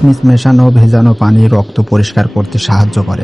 কিশমিশ মেশানো, ভেজানো পানি রক্ত পরিষ্কার করতে সাহায্য করে।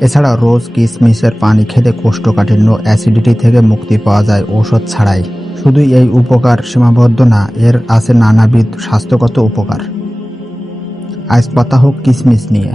এছাড়া রোজ কিশমিশের পানি খেলে কোষ্ঠকাঠিন্য, অ্যাসিডিটি থেকে মুক্তি পাওয়া যায় ঔষধ ছাড়াই। শুধু এই উপকার সীমাবদ্ধ না, এর আছে নানাবিধ স্বাস্থ্যগত উপকার। আজ হোক কিশমিশ নিয়ে।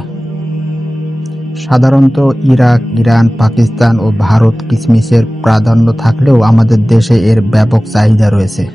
সাধারণত ইরাক, ইরান, পাকিস্তান ও ভারত কিশমিশের প্রাধান্য থাকলেও আমাদের দেশে এর ব্যাপক চাহিদা রয়েছে।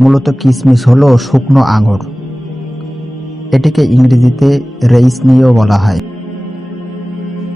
মূলত কিশমিশ হলো শুকনো আঙুর। এটিকে ইংরেজিতে রেইস নিয়েও বলা হয়।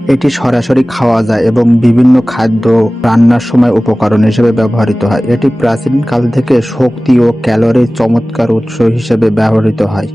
এটি সরাসরি খাওয়া যায় এবং বিভিন্ন খাদ্য রান্নার সময় উপকরণ হিসেবে ব্যবহৃত হয়। এটি প্রাচীনকাল থেকে শক্তি ও ক্যালোরির চমৎকার উৎস হিসেবে ব্যবহৃত হয়।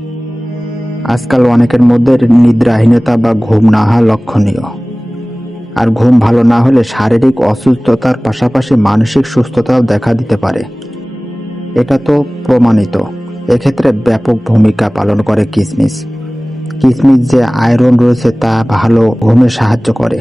আজকাল অনেকের মধ্যে নিদ্রাহীনতা বা ঘুম না হওয়া লক্ষণীয়। আর ঘুম ভালো না হলে শারীরিক অসুস্থতার পাশাপাশি মানসিক সুস্থতাও দেখা দিতে পারে। এটা তো প্রমাণিত। এক্ষেত্রে ব্যাপক ভূমিকা পালন করে কিশমিশ কিশমিশ যে আয়রন রয়েছে তা ভালো ঘুমে সাহায্য করে।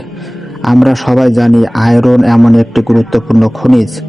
আমরা সবাই জানি আয়রন এমন একটি গুরুত্বপূর্ণ খনিজ,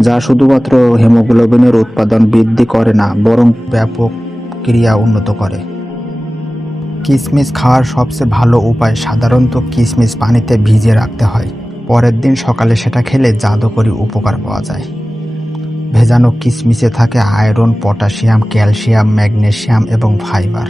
যা শুধুমাত্র হিমোগ্লোবিনের উৎপাদন বৃদ্ধি করে না, বরং ব্যাপক ক্রিয়া উন্নত করে। কিশমিশ খাওয়ার সবচেয়ে ভালো উপায় সাধারণত কিশমিশ পানিতে ভিজিয়ে রাখতে হয়। পরের দিন সকালে সেটা খেলে জাদুকরি উপকার পাওয়া যায়। ভেজানো কিশমিশে থাকে আয়রন, পটাশিয়াম, ক্যালসিয়াম ম্যাগনেশিয়াম এবং ফাইবার।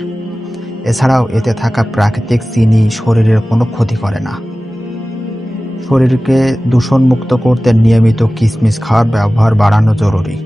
এছাড়াও এতে থাকা প্রাকৃতিক চিনি শরীরের কোনো ক্ষতি করে না। শরীরকে দূষণমুক্ত করতে নিয়মিত কিশমিশ খাওয়ার ব্যবহার বাড়ানো জরুরি।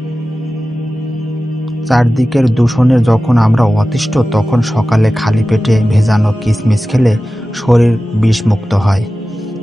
চারদিকের দূষণে যখন আমরা অতিষ্ঠ, তখন সকালে খালি পেটে ভেজানো কিশমিশ খেলে শরীর বিষমুক্ত হয়।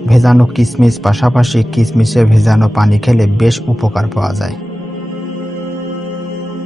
ভেজানো কিশমিশ পাশাপাশি কিশমিশে ভেজানো পানি খেলে বেশ উপকার পাওয়া যায়।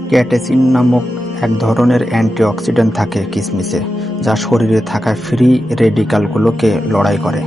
ক্যাটেসিন নামক এক ধরনের অ্যান্টিঅক্সিডেন্ট থাকে কিসমিসে, যা শরীরে থাকা ফ্রি রেডিকালগুলোকে লড়াই করে।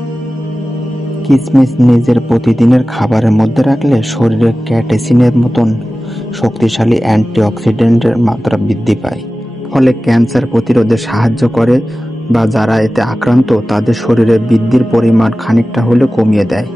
কিসমিস নিজের প্রতিদিনের খাবারের মধ্যে রাখলে শরীরে ক্যাটেসিনের মতন শক্তিশালী অ্যান্টিঅক্সিডেন্টের মাত্রা বৃদ্ধি পায়। ফলে ক্যান্সার প্রতিরোধে সাহায্য করে বা যারা এতে আক্রান্ত, তাদের শরীরে বৃদ্ধির পরিমাণ খানিকটা হলেও কমিয়ে দেয়।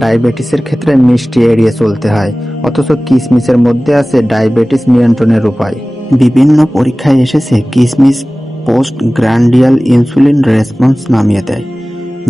ডায়াবেটিসের ক্ষেত্রে মিষ্টি এড়িয়ে চলতে হয়, অথচ কিশমিশের মধ্যে আছে ডায়াবেটিস নিয়ন্ত্রণের উপায়। বিভিন্ন পরীক্ষায় এসেছে কিশমিশ পোস্ট গ্র্যান্ডিয়াল ইনসুলিন রেসপন্স নামিয়ে দেয়,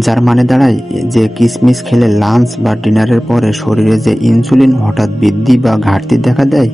যার মানে দাঁড়ায় যে কিশমিশ খেলে লাঞ্চ বা ডিনারের পরে শরীরে যে ইনসুলিন হঠাৎ বৃদ্ধি বা ঘাটতি দেখা দেয়,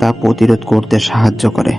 তা প্রতিরোধ করতে সাহায্য করে।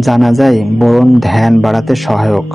জানা যায় বরণ ধ্যান বাড়াতে সহায়ক।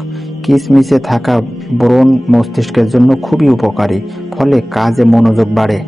কিশমিশে থাকা বোরন মস্তিষ্কের জন্য খুবই উপকারী, ফলে কাজে মনোযোগ বাড়ে।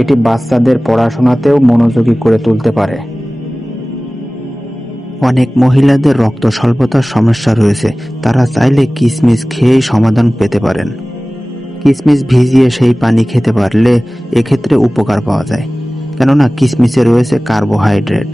এটি বাচ্চাদের পড়াশোনাতেও মনোযোগী করে তুলতে পারে। অনেক মহিলাদের রক্ত স্বল্পতার সমস্যা রয়েছে, তারা চাইলে কিসমিস খেয়েই সমাধান পেতে পারেন। কিসমিস ভিজিয়ে সেই পানি খেতে পারলে এক্ষেত্রে উপকার পাওয়া যায়, কেননা কিসমিসে রয়েছে কার্বোহাইড্রেট।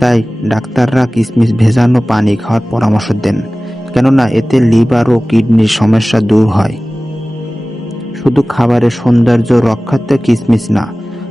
তাই ডাক্তাররা কিসমিস ভেজানো পানি খাওয়ার পরামর্শ দেন। কেননা এতে লিভার ও কিডনির সমস্যা দূর হয়। শুধু খাবারের সৌন্দর্য রক্ষার্থে কিশমিশ না,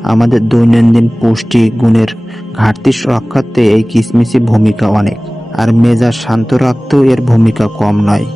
আমাদের দৈনন্দিন পুষ্টি গুণের ঘাটতি রক্ষার্থে এই কিশমিশি ভূমিকা অনেক, আর মেজাজ শান্ত রাখতেও এর ভূমিকা কম নয়।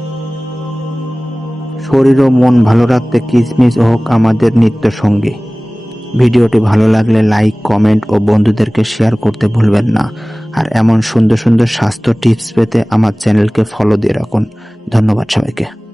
শরীর ও মন ভালো রাখতে কিশমিশ হোক আমাদের নিত্য সঙ্গী ভিডিওটি ভালো লাগলে লাইক, কমেন্ট ও বন্ধুদেরকে শেয়ার করতে ভুলবেন না। আর এমন সুন্দর সুন্দর স্বাস্থ্য টিপস পেতে আমার চ্যানেলকে ফলো দিয়ে রাখুন। ধন্যবাদ সবাইকে।